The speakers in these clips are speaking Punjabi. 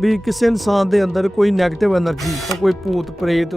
ਵੀ ਕਿਸੇ ਇਨਸਾਨ ਦੇ ਅੰਦਰ ਕੋਈ ਨੈਗੇਟਿਵ એનર્ਜੀ ਤਾਂ ਕੋਈ ਭੂਤ, ਪ੍ਰੇਤ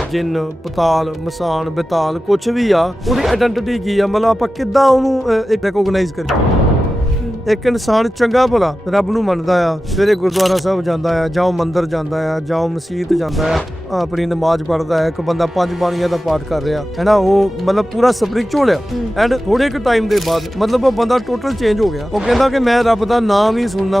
ਜਿੰਨ, ਪਤਾਲ, ਮਸਾਨ, ਬਿਤਾਲ ਕੁਝ ਵੀ ਆ, ਉਹਦੀ ਆਇਡੈਂਟੀਟੀ ਕੀ ਆ? ਮਤਲਬ ਆਪਾਂ ਕਿੱਦਾਂ ਉਹਨੂੰ ਇੱਕ ਰੈਕੋਗਨਾਈਜ਼ ਕਰੀਏ? ਇੱਕ ਇਨਸਾਨ ਚੰਗਾ ਭਲਾ ਰੱਬ ਨੂੰ ਮੰਨਦਾ ਆ, ਸਵੇਰੇ ਗੁਰਦੁਆਰਾ ਸਾਹਿਬ ਜਾਂਦਾ ਆ, ਜਾਂ ਉਹ ਮੰਦਿਰ ਜਾਂਦਾ ਆ, ਜਾਂ ਉਹ ਮਸਜਿਦ ਜਾਂਦਾ ਆ ਆਪਣੀ ਨਮਾਜ਼ ਪੜਦਾ ਹੈ ਇੱਕ ਬੰਦਾ ਪੰਜ ਬਾਣੀਆਂ ਦਾ ਪਾਠ ਕਰ ਰਿਹਾ ਹੈ ਨਾ ਉਹ ਮਤਲਬ ਪੂਰਾ ਸਪਿਰਚੁਅਲ ਆ ਐਂਡ ਥੋੜੇ ਇੱਕ ਟਾਈਮ ਦੇ ਬਾਅਦ ਮਤਲਬ ਉਹ ਬੰਦਾ ਟੋਟਲ ਚੇਂਜ ਹੋ ਗਿਆ। ਉਹ ਕਹਿੰਦਾ ਕਿ ਮੈਂ ਰੱਬ ਦਾ ਨਾਮ ਹੀ ਸੁਣਨਾ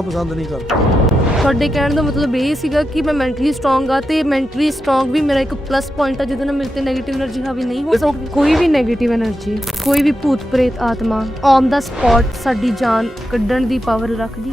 ਪਸੰਦ ਨਹੀਂ ਕਰਦਾ। ਤੁਹਾਡੇ ਕਹਿਣ ਦਾ ਮਤਲਬ ਇਹ ਸੀਗਾ ਕਿ ਮੈਂ ਮੈਂਟਲੀ ਸਟਰੋਂਗ ਆ ਤੇ ਮੈਂਟਲੀ ਸਟਰੋਂਗ ਵੀ ਮੇਰਾ ਇੱਕ ਪਲੱਸ ਪੁਆਇੰਟ ਆ ਜਿਹਦੇ ਨਾਲ ਮੇਰੇ ਤੇ એનર્ਜੀ ਹਾਵੀ ਨਹੀਂ ਹੋ ਸਕਦੀ। ਕੋਈ ਵੀ ਨੈਗੇਟਿਵ એનર્ਜੀ ਕੋਈ ਵੀ ਭੂਤ ਪ੍ਰੇਤ ਆਤਮਾ ਔਨ ਦਾ ਸਪੌਟ ਸਾਡੀ ਜਾਨ ਕੱਢਣ ਦੀ ਪਾਵਰ ਰੱਖਦੀ।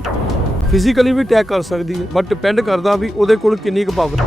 ਫਿਜ਼ੀਕਲੀ ਵੀ ਅਟੈਕ ਕਰ ਸਕਦੀ ਹੈ ਬਟ ਡਿਪੈਂਡ ਕਰਦਾ ਵੀ ਉਹਦੇ ਕੋਲ ਕਿੰਨੀ ਕੁ ਪਾਵਰ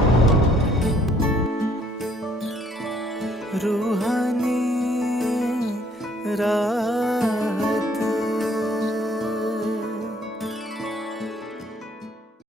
ਰੂਹਾਨੀ ਰਾ